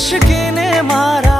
इश्क ने मारा,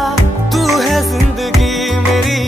तू है ज़िंदगी मेरी।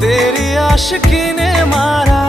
तेरी आशिकी ने मारा,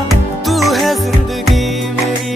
तू है ज़िंदगी मेरी।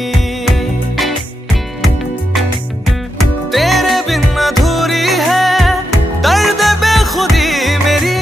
तेरे बिन अधूरी है, दर्द बेखुदी मेरी।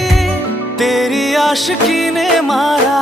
तेरी आशिकी ने मारा,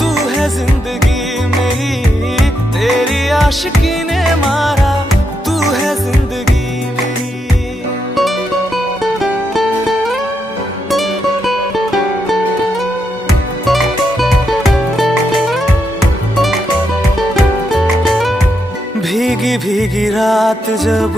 तू है ज़िंदगी मेरी। तेरी आशिकी ने मारा भीगी भीगी रात जब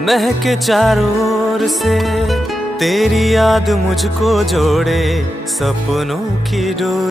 महके चारों ओर से तेरी याद मुझको जोड़े सपनों की डोर।